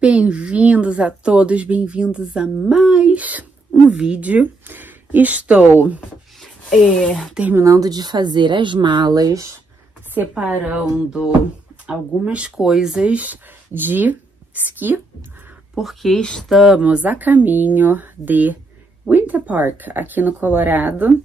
Bem-vindos a todos, bem-vindos a mais um vídeo. Estou é, terminando de fazer as malas, separando algumas coisas de esqui, porque estamos a caminho de Winter Park, aqui no Colorado,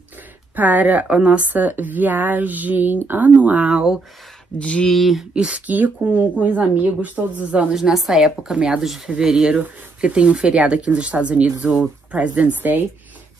para a nossa viagem anual de esqui com, com os amigos todos os anos nessa época, meados de fevereiro, porque tem um feriado aqui nos Estados Unidos, o President's Day,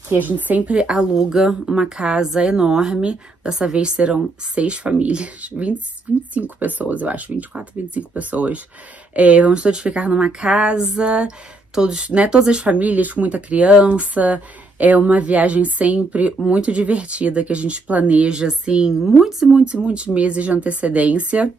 que a gente sempre aluga uma casa enorme. Dessa vez serão seis famílias, 20, 25 pessoas, eu acho, 24, 25 pessoas. É, vamos todos ficar numa casa, todos, né, todas as famílias com muita criança. É uma viagem sempre muito divertida que a gente planeja assim muitos e muitos e muitos meses de antecedência.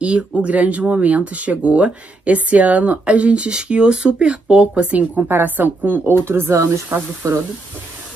E o grande momento chegou. Esse ano a gente esquiou super pouco, assim, em comparação com outros anos por causa do Frodo.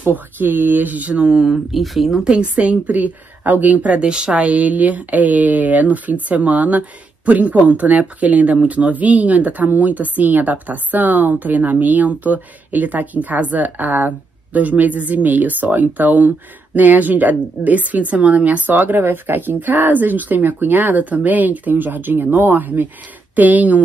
Porque a gente não, enfim, não tem sempre alguém para deixar ele é, no fim de semana por enquanto, né? Porque ele ainda é muito novinho, ainda tá muito assim, adaptação, treinamento. Ele tá aqui em casa há dois meses e meio só. Então, né, a gente, esse fim de semana minha sogra vai ficar aqui em casa, a gente tem minha cunhada também, que tem um jardim enorme, tem um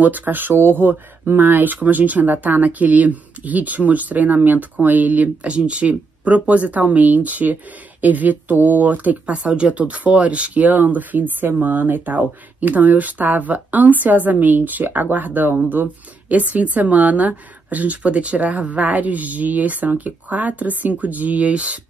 outro cachorro, mas como a gente ainda tá naquele ritmo de treinamento com ele, a gente propositalmente evitou ter que passar o dia todo fora, esquiando, fim de semana e tal. Então eu estava ansiosamente aguardando esse fim de semana a gente poder tirar vários dias, são aqui quatro, cinco dias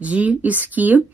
de esqui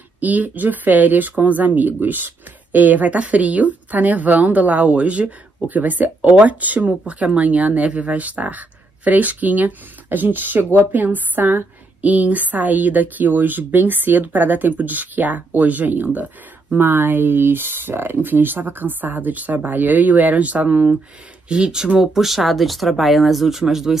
e de férias com os amigos. É, vai estar tá frio, tá nevando lá hoje, o que vai ser ótimo porque amanhã a neve vai estar fresquinha. A gente chegou a pensar em sair daqui hoje bem cedo para dar tempo de esquiar hoje ainda. Mas, enfim, a gente estava cansado de trabalho. Eu e o Aaron estavam ritmo puxado de trabalho nas últimas duas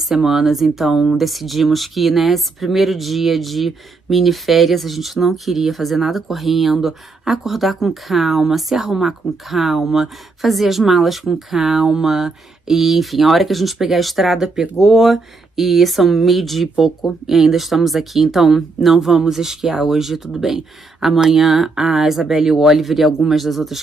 semanas, então decidimos que, né, esse primeiro dia de mini férias a gente não queria fazer nada correndo, acordar com calma, se arrumar com calma, fazer as malas com calma, e enfim, a hora que a gente pegar a estrada pegou, e são meio-dia e pouco e ainda estamos aqui, então não vamos esquiar hoje, tudo bem. Amanhã a Isabelle e o Oliver e algumas das outras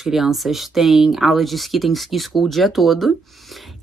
crianças têm aula de esqui, tem ski school o dia todo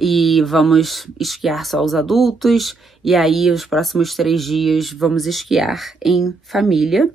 e vamos esquiar só os adultos e aí os próximos três dias vamos esquiar em família.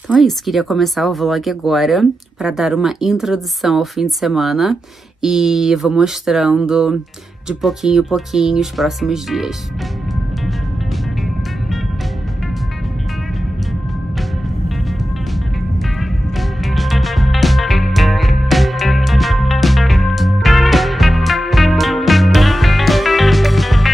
Então é isso, queria começar o vlog agora para dar uma introdução ao fim de semana e vou mostrando de pouquinho em pouquinho os próximos dias.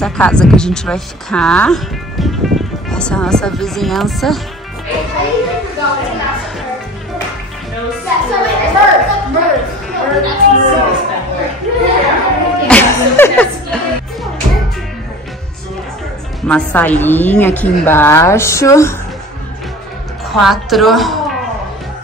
Essa é a casa que a gente vai ficar. Essa é a nossa vizinhança. Uma salinha aqui embaixo. Quatro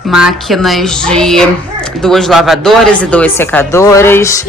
máquinas de duas lavadoras e duas secadoras.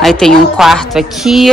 Aí tem um quarto aqui.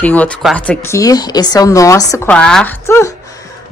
Tem outro quarto aqui. Esse é o nosso quarto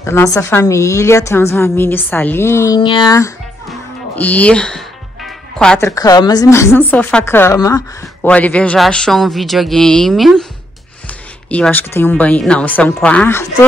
da nossa família. Temos uma mini salinha e quatro camas e mais um sofá-cama. O Oliver já achou um videogame. E eu acho que tem um banheiro. Não, esse é um quarto.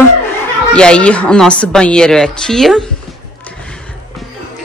E aí, o nosso banheiro é aqui.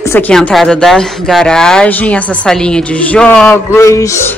Essa aqui é a entrada da garagem. Essa salinha de jogos.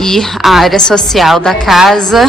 E a área social da casa.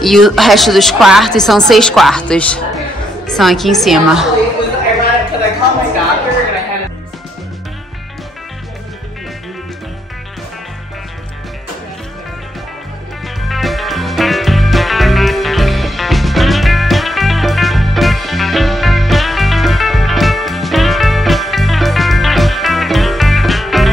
E o resto dos quartos são seis quartos. São aqui em cima.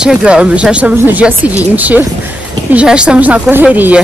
Chegamos, já estamos no dia seguinte e já estamos na correria.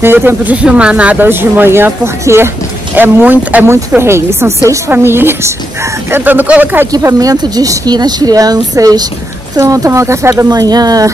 Não deu tempo de filmar nada hoje de manhã porque é muito, é muito perrengue. São seis famílias tentando colocar equipamento de esqui nas crianças, todo mundo tomando café da manhã,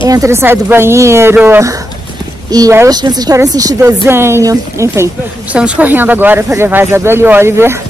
entra e sai do banheiro. E aí as crianças querem assistir desenho. Enfim, estamos correndo agora para levar a Isabela e Oliver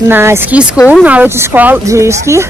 na ski school, na aula de escola de esqui.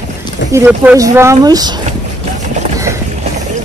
E depois vamos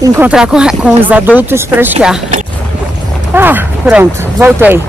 encontrar com, com os adultos para esquiar. Ah, pronto, voltei.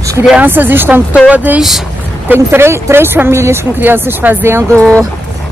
As crianças estão todas. Tem três famílias com crianças fazendo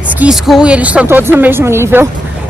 ski school e eles estão todos no mesmo nível,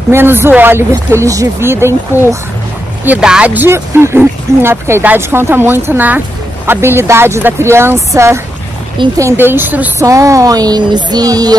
menos o Oliver, que eles dividem por idade, né? Porque a idade conta muito na habilidade da criança entender instruções e,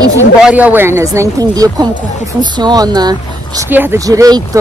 enfim, body awareness, né? Entender como o corpo funciona, esquerda, direito.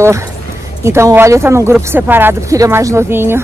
Então o Oliver tá num grupo separado porque ele é o mais novinho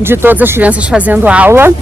de todas as crianças fazendo aula.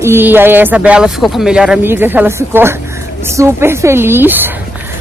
E aí a Isabela ficou com a melhor amiga, que ela ficou super feliz.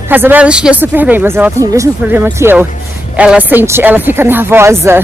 A Isabela esquia super bem, mas ela tem o mesmo problema que eu. Ela sente, ela fica nervosa,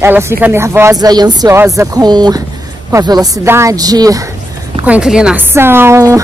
ela fica nervosa e ansiosa com, com a velocidade, com a inclinação,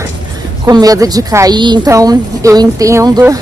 com medo de cair. Então eu entendo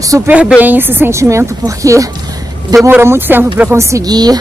super bem esse sentimento porque demorou muito tempo para conseguir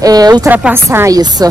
é, ultrapassar isso.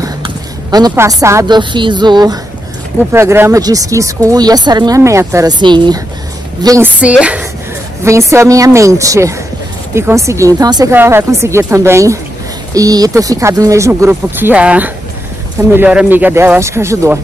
Ano passado eu fiz o, o programa de ski school e essa era a minha meta, era assim, vencer, vencer a minha mente e conseguir. Então eu sei que ela vai conseguir também e ter ficado no mesmo grupo que a, a melhor amiga dela, acho que ajudou.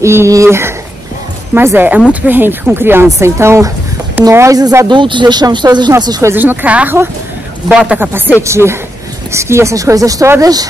E mas é, é muito perrengue com criança, então nós, os adultos, deixamos todas as nossas coisas no carro, bota capacete esqui, essas coisas todas.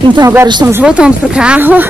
Então agora estamos voltando para o carro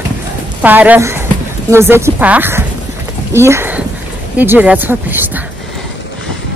para nos equipar e ir direto para a pista.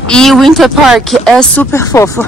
E o Winter Park é super fofo.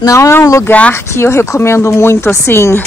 Não é um lugar que eu recomendo muito assim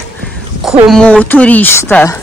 como turista,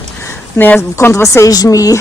né? Quando vocês me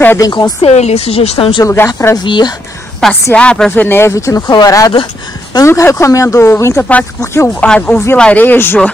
pedem conselho e sugestão de lugar para vir passear, para ver neve aqui no Colorado, eu nunca recomendo o Winter Park porque o, a, o vilarejo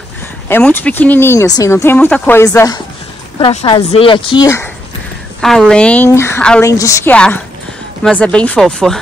é muito pequenininho, assim, não tem muita coisa para fazer aqui além, além de esquiar, mas é bem fofo.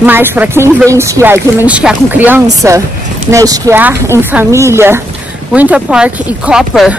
Mas para quem vem esquiar quem vem esquiar com criança, né, esquiar em família, Winter Park e Copper,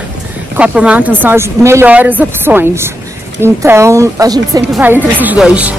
Copper Mountain são as melhores opções. Então a gente sempre vai entre esses dois.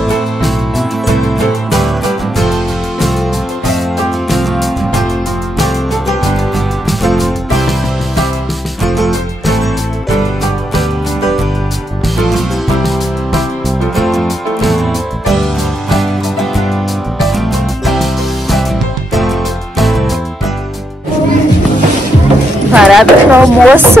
Almoço.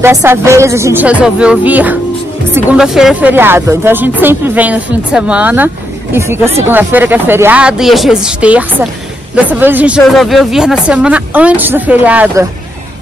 Dessa vez a gente resolveu vir segunda-feira é feriado. Então a gente sempre vem no fim de semana e fica segunda-feira que é feriado e às vezes terça. Dessa vez a gente resolveu vir na semana antes do feriado.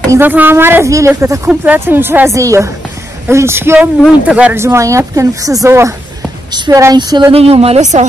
Então tá uma maravilha, porque tá completamente vazio. A gente esquiou muito agora de manhã, porque não precisou esperar em fila nenhuma. Olha só,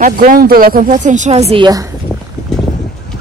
a gôndola completamente vazia.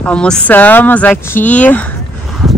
Almoçamos aqui,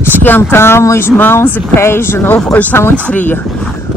esquentamos mãos e pés de novo. Hoje tá muito frio.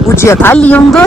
O dia tá lindo,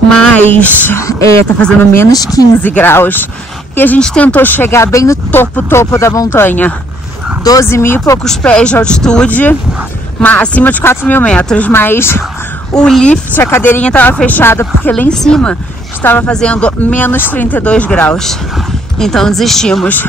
mas é, tá fazendo menos 15 graus. E a gente tentou chegar bem no topo, topo da montanha. 12 mil e poucos pés de altitude, acima de 4 mil metros, mas o lift, a cadeirinha estava fechada porque lá em cima estava fazendo menos 32 graus. Então desistimos.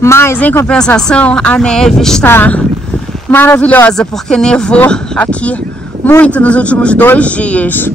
Mas em compensação, a neve está maravilhosa porque nevou aqui muito nos últimos dois dias.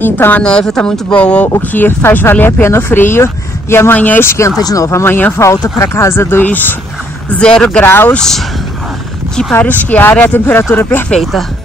Então a neve está muito boa, o que faz valer a pena o frio. E amanhã esquenta de novo. Amanhã volta para casa dos zero graus, que para esquiar é a temperatura perfeita.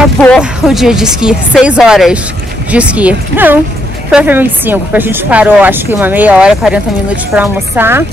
Acabou o dia de esqui. Seis horas de esqui. Não, provavelmente cinco, porque a gente parou acho que uma meia hora, 40 minutos para almoçar.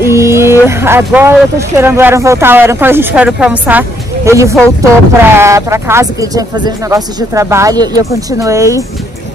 E agora eu tô esperando o Aaron voltar. O Aaron, quando a gente parou para almoçar, ele voltou para casa, que ele tinha que fazer os negócios de trabalho. E eu continuei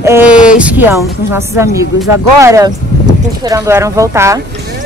é, esquiando com os nossos amigos. Agora, tô esperando o Aaron voltar.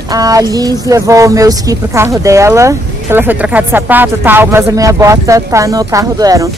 A Liz levou o meu esqui pro carro dela. Ela foi trocar de sapato e tal, mas a minha bota tá no carro do Aaron.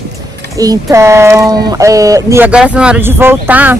Então, é, e agora está na hora de voltar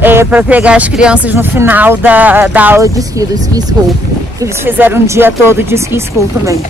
é, para pegar as crianças no final da, da aula de esqui, do ski school. Eles fizeram um dia todo de ski school também.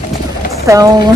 Então,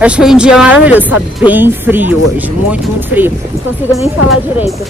acho que foi um dia maravilhoso. Tá bem frio hoje, muito, muito frio. Não consigo nem falar direito.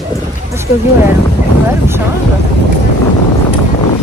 Acho que eu vi o Aaron. O Aaron me chamando?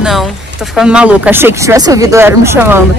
Não, tô ficando maluca. Achei que tivesse ouvido o Aaron me chamando.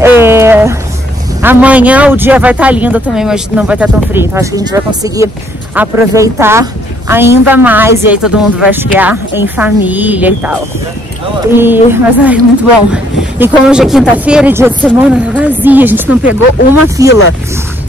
É, Amanhã o dia vai estar tá lindo também, mas não vai estar tá tão frio. Então acho que a gente vai conseguir aproveitar ainda mais. E aí todo mundo vai esquiar em família e tal. E, mas ai, muito bom. E como hoje é quinta-feira, dia de semana, tá vazia. A gente não pegou uma fila.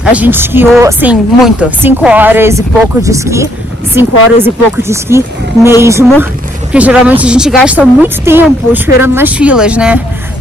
A gente esquiou, sim, muito. Cinco horas e pouco de esqui. Cinco horas e pouco de esqui mesmo. Porque geralmente a gente gasta muito tempo esperando nas filas, né?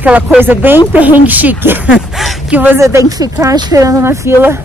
Aquela coisa bem perrengue chique. que você tem que ficar esperando na fila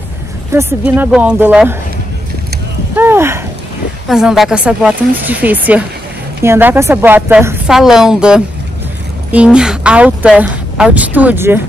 para subir na gôndola. Ah, mas andar com essa bota é muito difícil. E andar com essa bota falando em alta altitude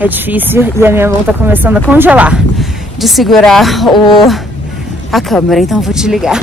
é difícil e a minha mão tá começando a congelar de segurar o, a câmera, então vou te ligar.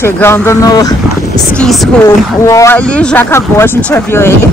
Chegando no Ski School, o Oli já acabou, a gente já viu ele.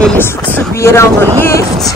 Eles subiram no lift,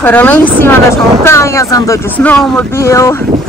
foram lá em cima das montanhas, andou de snowmobile,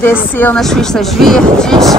desceu nas pistas verdes.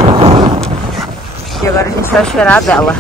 E agora a gente vai esperar a Bela.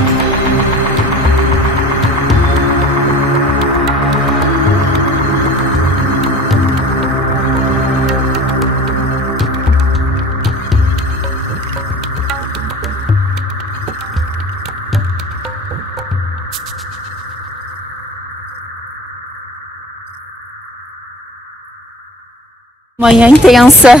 Manhã intensa,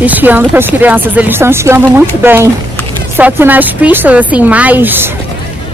esquiando com as crianças. Eles estão esquiando muito bem. Só que nas pistas, assim, mais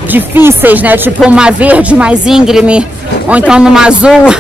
difíceis, né? Tipo uma verde mais íngreme, ou então numa azul,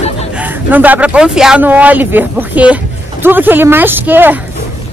não dá pra confiar no Oliver, porque tudo que ele mais quer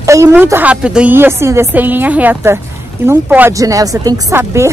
é ir muito rápido e ir assim, descer em linha reta. E não pode, né? Você tem que saber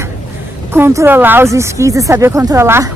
controlar os esquis e saber controlar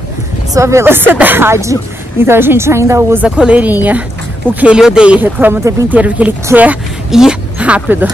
sua velocidade. Então a gente ainda usa coleirinha, o que ele odeia, reclama o tempo inteiro, porque ele quer ir rápido.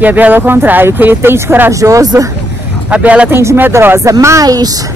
E a Bela ao contrário, que ele tem de corajoso, a Bela tem de medrosa. Mas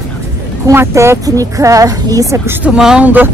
com a técnica e se acostumando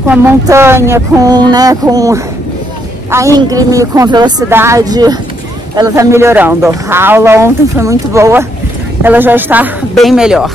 com a montanha, com, né, com a íngreme, com velocidade, ela tá melhorando. A aula ontem foi muito boa, ela já está bem melhor.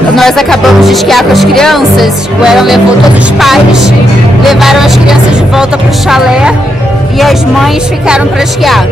Nós acabamos de esquiar com as crianças, o Aaron levou todos os pais, levaram as crianças de volta para o chalé e as mães ficaram para esquiar.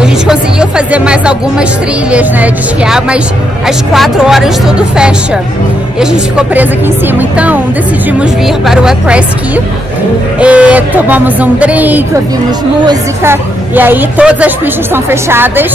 A gente conseguiu fazer mais algumas trilhas né, de esquiar, mas às quatro horas tudo fecha. E a gente ficou presa aqui em cima. Então decidimos vir para o aquaski. Tomamos um drink, ouvimos música. E aí todas as pistas estão fechadas,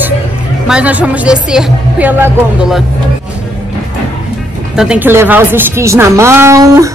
mas nós vamos descer pela gôndola. Então tem que levar os esquis na mão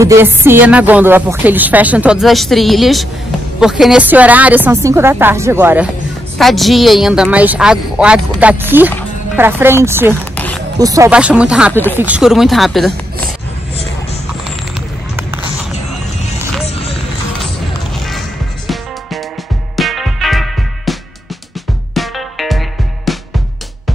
e descer na gôndola, porque eles fecham todas as trilhas Porque nesse horário são 5 da tarde agora. Tá dia ainda, mas a, a, daqui pra frente o sol baixa muito rápido, fica escuro muito rápido.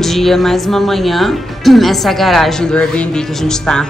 Dia, mais uma manhã. Essa é a garagem do Airbnb que a gente tá.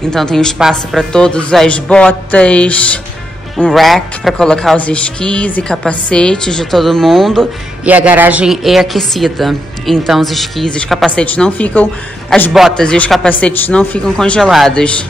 Então tem espaço para todos as botas, um rack para colocar os esquis e capacetes de todo mundo. E a garagem é aquecida. Então os esquis e os capacetes não ficam, as botas e os capacetes não ficam congelados.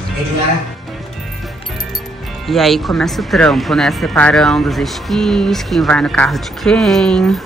E aí começa o trampo, né? Separando os esquis, quem vai no carro de quem.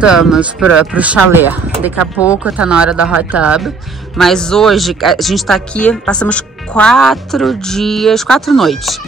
Voltamos para o chalé. Daqui a pouco tá na hora da hot tub. Mas hoje a gente tá aqui, passamos quatro dias, quatro noites.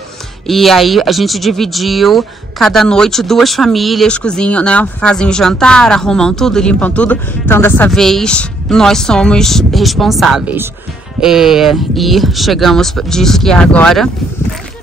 E aí a gente dividiu cada noite duas famílias cozinham, né? Fazem o jantar, arrumam tudo, limpam tudo. Então dessa vez nós somos responsáveis. É, e chegamos de esquiar agora.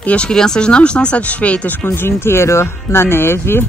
E as crianças não estão satisfeitas com o dia inteiro na neve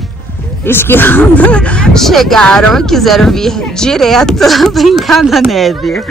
esquiando, chegaram e quiseram vir direto brincar na neve.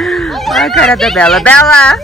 Olha a cara da Bela. Bela!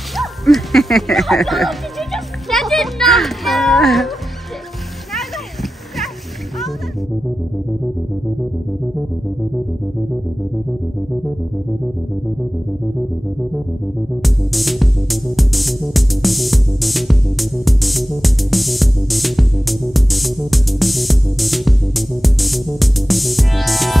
Música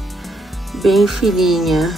bem fininha.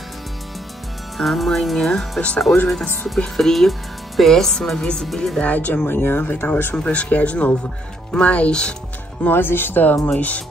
Amanhã vai estar, hoje vai estar super frio, péssima visibilidade. Amanhã vai estar ótimo para esquiar de novo. Mas nós estamos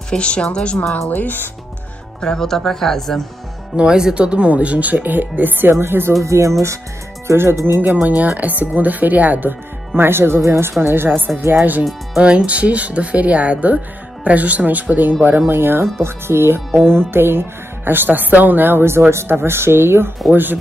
fechando as malas para voltar para casa. Nós e todo mundo. A gente, desse ano, resolvemos que hoje é domingo e amanhã é segunda feriado. Mas resolvemos planejar essa viagem antes do feriado, para justamente poder ir embora amanhã, porque ontem a estação, né, o resort estava cheio, hoje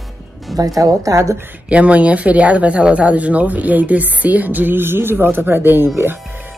vai estar tá lotado, e amanhã é feriado, vai estar tá lotado de novo, e aí descer, dirigir de volta para Denver,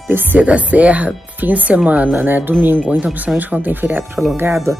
descer da serra, fim de semana, né, domingo, então principalmente quando tem feriado prolongado,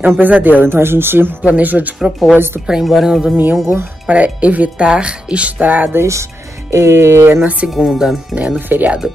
é um pesadelo. Então a gente planejou de propósito para ir embora no domingo, para evitar estradas eh, na segunda, né, no feriado.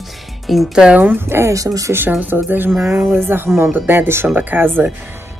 Então, é, estamos fechando todas as malas, arrumando, né, deixando a casa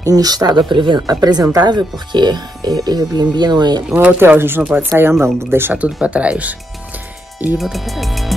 em estado apresentável, porque Airbnb não é, não é hotel, a gente não pode sair andando, deixar tudo para trás. E voltar para casa.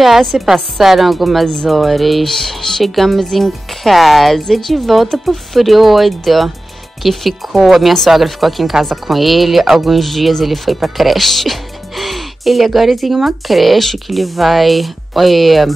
Já se passaram algumas horas. Chegamos em casa, de volta pro Frodo, que ficou, a minha sogra ficou aqui em casa com ele. Alguns dias ele foi pra creche. Ele agora tem uma creche que ele vai é,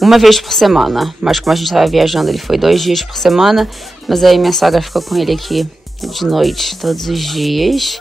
uma vez por semana. Mas como a gente estava viajando, ele foi dois dias por semana. Mas aí minha sogra ficou com ele aqui de noite todos os dias.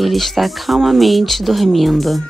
Ele está calmamente dormindo.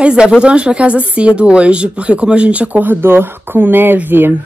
Mas é, voltamos pra casa cedo hoje, porque como a gente acordou com neve,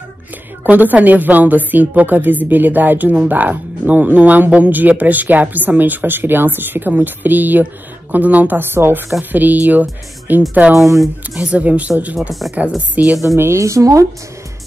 quando tá nevando, assim, pouca visibilidade, não dá. Não, não é um bom dia pra esquiar, principalmente com as crianças, fica muito frio. Quando não tá sol, fica frio. Então, resolvemos todos voltar pra casa cedo mesmo.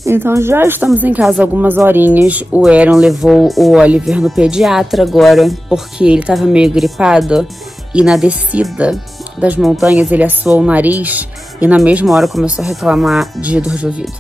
Então, já estamos em casa algumas horinhas. O Aaron levou o Oliver no pediatra agora, porque ele tava meio gripado. E na descida, das montanhas, ele assoou o nariz e na mesma hora começou a reclamar de dor de ouvido.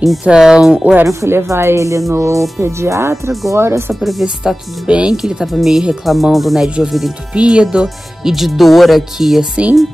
Então, o Aaron foi levar ele no pediatra agora, só pra ver se tá tudo bem, que ele tava meio reclamando, né, de ouvido entupido e de dor aqui, assim.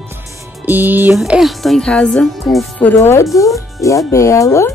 E, é, tô em casa com o Frodo e a Bela.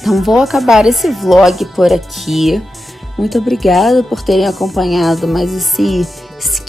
Então, vou acabar esse vlog por aqui. Muito obrigada por terem acompanhado mais esse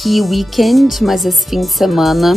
ski weekend, mais esse fim de semana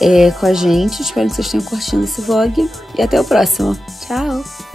é, com a gente. Espero que vocês tenham curtido esse vlog e até o próximo. Tchau!